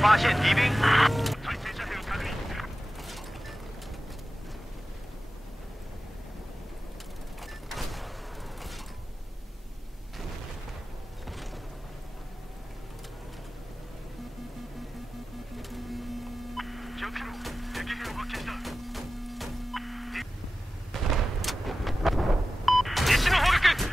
发现敌兵。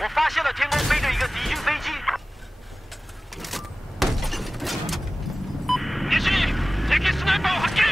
我发现了天空飞着一个敌军飞机。敵スナイパーを発見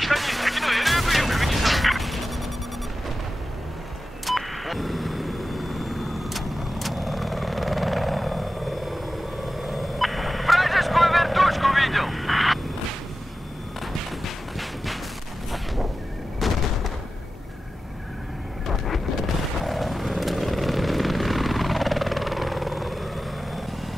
北に敵の LAV を確認した